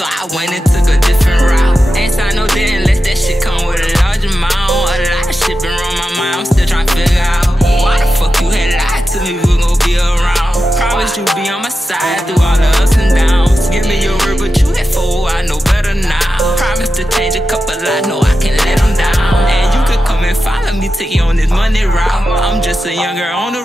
so I went and took a different route. Ain't sign no debt unless that shit come with a large amount. A lot of shit been on my mind, I'm still trying to figure out why the fuck you had lied to me. We gon' be around. Promise you be on my side through all the ups and downs. Give me your word, but you had four. I know better now. Promise to change a couple, I know I can let them down. And you could come and follow me, take you on this money route. I'm just a young girl on the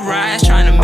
rise, trying to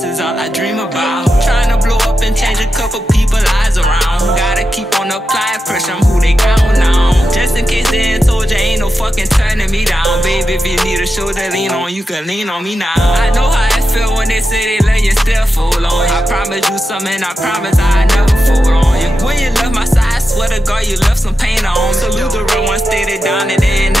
dream about. Trying to blow up and change a couple people lives around. Gotta keep on applying pressure, I'm who they count on. Just in case they ain't told you, ain't no fucking turning me down. Baby, if you need a shoulder lean on, you can lean on me now. I know how it feel when they say they let you still fool on. I promise you something, I promise I never fool on you. When you left my side, I swear to God, you left some pain on. Salute the real one, stay down, and ain't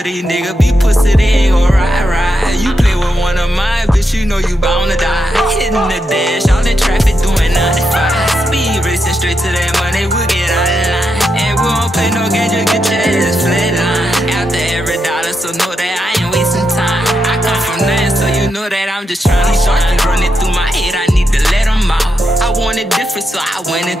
these niggas be pussy, they ain't gon' ride, ride. You play with one of mine, bitch, you know you bound to die. Hitting the dash, all the traffic doing 95. Speed racing straight to that money, we'll get out of line. And we don't play no game, just get your ass flatline. After every dollar, so know that I ain't wasting time. I come from nothing, so you know that I'm just trying to shine. Running through my head, I need to let them out. I wanted different, so I went and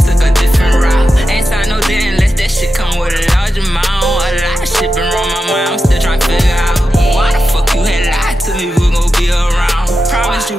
took a different route.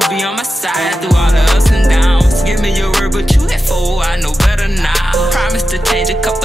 you be on my side through all the ups and downs. Give me your word, but you hit four. I know better now. Promise to change a couple.